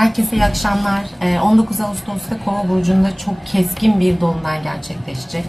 Herkese iyi akşamlar. Ee, 19 Ağustos'ta Kova burcunda çok keskin bir dolunay gerçekleşecek.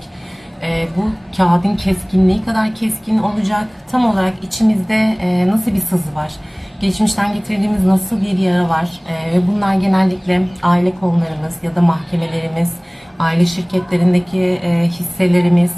Ee, Bu kağıdın keskinliği kadar keskin olacak. Tam olarak içimizde e, nasıl bir sızı var? Geçmişten getirdiğimiz nasıl bir yara var? Ee, Ve bunlar genellikle aile konularımız ya da mahkemelerimiz, aile şirketlerindeki e, hisselerimiz,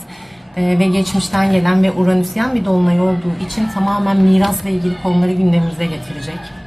ee, ve geçmişten gelen ve Uranüsyen bir dolunay olduğu için tamamen mirasla ilgili konuları gündemimize getirecek.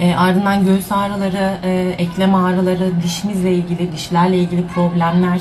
E, ardından göğüs ağrıları, e, eklem ağrıları, dişimizle ilgili, dişlerle ilgili problemler,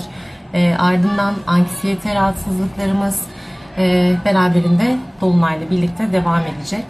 e, ardından anksiyete rahatsızlıklarımız e, beraberinde dolunayla birlikte devam edecek.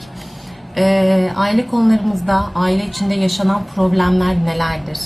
E, aile konularımızda aile içinde yaşanan problemler nelerdir?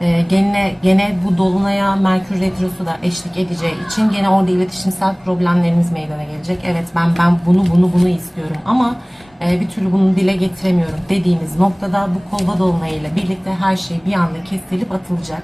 E, gene, gene bu dolunaya Merkür Retrosu da eşlik edeceği için gene orada iletişimsel problemlerimiz meydana gelecek. Evet ben ben bunu bunu bunu istiyorum ama bir türlü bunu dile getiremiyorum dediğimiz noktada bu kova dolunayıyla birlikte her şey bir anda kesilip atılacak.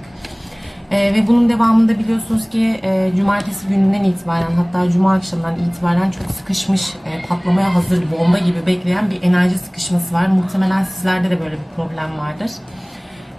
E, ve bunun devamında biliyorsunuz ki e, cumartesi gününden itibaren hatta cuma akşamından itibaren çok sıkışmış, e, patlamaya hazır bomba gibi bekleyen bir enerji sıkışması var. Muhtemelen sizlerde de böyle bir problem vardır.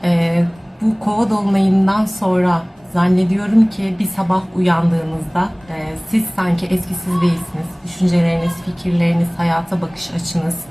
E, bu kova dolunayından sonra zannediyorum ki bir sabah uyandığınızda e, siz sanki eskisiz değilsiniz. Düşünceleriniz, fikirleriniz, hayata bakış açınız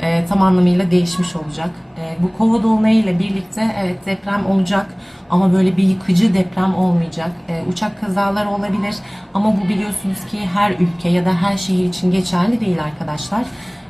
e, tam anlamıyla değişmiş olacak. E, bu kova dolunayı ile birlikte evet deprem olacak ama böyle bir yıkıcı deprem olmayacak. E, uçak kazaları olabilir ama bu biliyorsunuz ki her ülke ya da her şehir için geçerli değil arkadaşlar.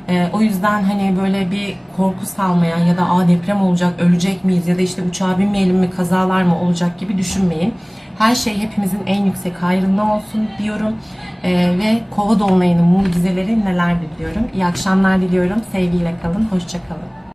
E, o yüzden hani böyle bir korku salmayan ya da Aa, deprem olacak, ölecek miyiz ya da işte uçağa binmeyelim mi, kazalar mı olacak gibi düşünmeyin. Her şey hepimizin en yüksek hayrında olsun diyorum. E, ve kova dolunayının mucizeleri nelerdir diyorum. İyi akşamlar diliyorum. Sevgiyle kalın, hoşça kalın.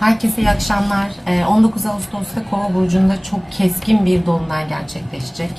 Herkese iyi akşamlar. Ee, 19 Ağustos'ta Kova burcunda çok keskin bir dolunay gerçekleşecek.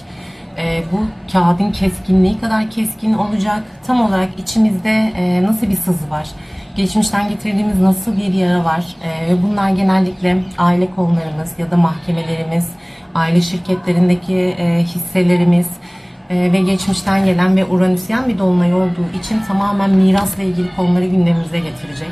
Ee, Bu kağıdın keskinliği kadar keskin olacak. Tam olarak içimizde e, nasıl bir sızı var? Geçmişten getirdiğimiz nasıl bir yara var? Ve bunlar genellikle aile konularımız ya da mahkemelerimiz, aile şirketlerindeki e, hisselerimiz, e, ve geçmişten gelen ve Uranüsyen bir dolunay olduğu için tamamen mirasla ilgili konuları gündemimize getirecek.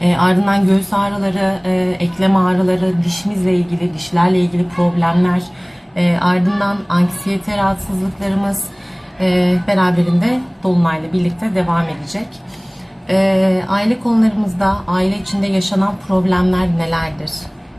E, ardından göğüs ağrıları, e, eklem ağrıları, dişimizle ilgili, dişlerle ilgili problemler, e, ardından anksiyete rahatsızlıklarımız e, beraberinde dolunayla birlikte devam edecek. E, aile konularımızda aile içinde yaşanan problemler nelerdir?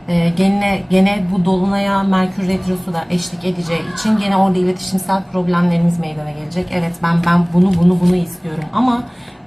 E, gene, gene bu dolunaya Merkür Retrosu da eşlik edeceği için gene orada iletişimsel problemlerimiz meydana gelecek. Evet ben ben bunu bunu bunu istiyorum ama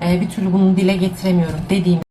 e, bir türlü bunu dile getiremiyorum dediğim